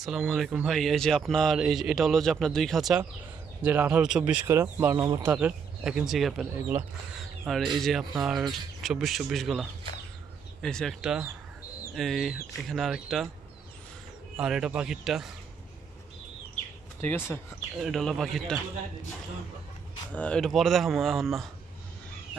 আসসালামু আলাইকুম ভাই, এই যে আপনার, এই এটা হলো যে আপনার দুই খাঁচা, যেটা আঠারো চব্বিশ করে, বারো নম্বর তারের এক ইঞ্চি গ্যাপের এগুলা। আর এই যে আপনার চব্বিশ চব্বিশগুলা এই যে একটা, এই এখানে আরেকটা, আর এটা পাখিরটা। ঠিক আছে? এটা হলো পাখিরটা। এটা পরে দেখাবো এখন না।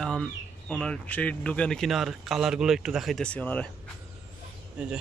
এখন ওনার ট্রেড ঢুকে কিনা আর কালারগুলো একটু দেখাইতেছি ওনারে। এই যে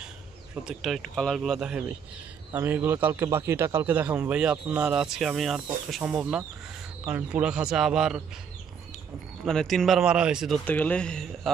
প্রত্যেকটা একটু কালারগুলো দেখাবি আমি এগুলো কালকে বাকিটা কালকে দেখাবো। ভাই আপনার আজকে আমি আর পক্ষে সম্ভব না। কারণ পুরো খাঁচা আবার মানে তিনবার মারা হয়েছে ধরতে গেলে।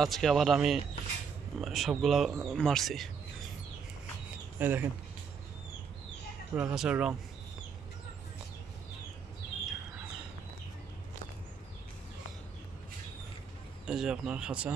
আজকে আবার আমি সবগুলো মারছি। এই দেখেন, পুরো খাঁচার রং। এই যে আপনার খাঁচা।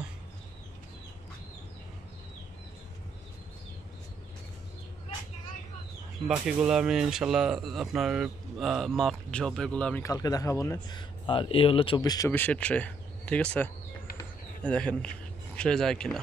বাকিগুলো আমি ইনশাল্লাহ আপনার মাপ জব এগুলো আমি কালকে দেখাবো না। আর এই হলো চব্বিশ চব্বিশের ট্রে ঠিক আছে? দেখেন ট্রে যায় কিনা?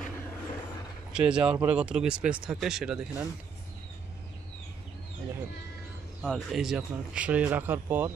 ট্রে যাওয়ার পরে কতটুকু স্পেস থাকে সেটা দেখে নেন। দেখেন, আর এই যে আপনার ট্রে রাখার পর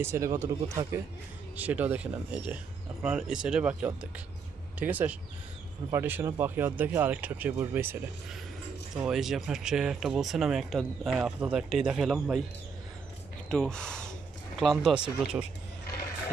এই সাইডে কতটুকু থাকে সেটাও দেখে নেন। এই যে আপনার এই সাইডে বাকি অর্ধেক, ঠিক আছে? পার্টিশনের বাকি অর্ধেকে আরেকটা ট্রে পড়বে এই সাইডে তো এই যে আপনার ট্রে একটা বলছেন, আমি একটা আপাতত একটাই দেখাইলাম, ভাই। একটু ক্লান্ত আছে প্রচুর।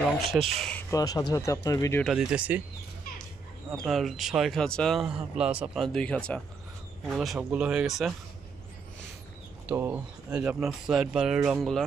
রং শেষ করার সাথে সাথে আপনার ভিডিওটা দিতেছি। আপনার ছয় খাঁচা প্লাস আপনার দুই খাঁচা, ওগুলো সবগুলো হয়ে গেছে। তো এই যে আপনার ফ্ল্যাট বারের রঙগুলা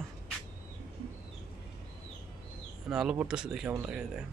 আলো পড়তেছে দেখে কেমন লাগে দেখেন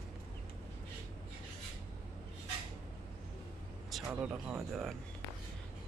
আচ্ছা আলোটা দেন।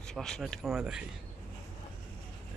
ফ্লাশ লাইট কমায় দেখাই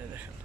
এই দেখেন।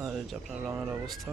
আর এই যে আপনার রঙের অবস্থা।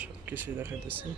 সব কিছুই দেখাইতেছি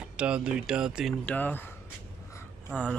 একটা, দুইটা, তিনটা, আর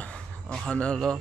ওখানে হলো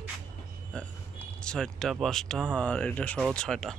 চারটা পাঁচটা, আর এটা সহ ছয়টা।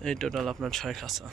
এই টোটাল আপনার ছয় খাঁচা।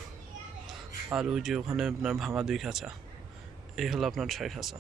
আর ওই যে ওখানে আপনার ভাঙা দুই খাঁচা। এই হলো আপনার ছয় খাঁচা।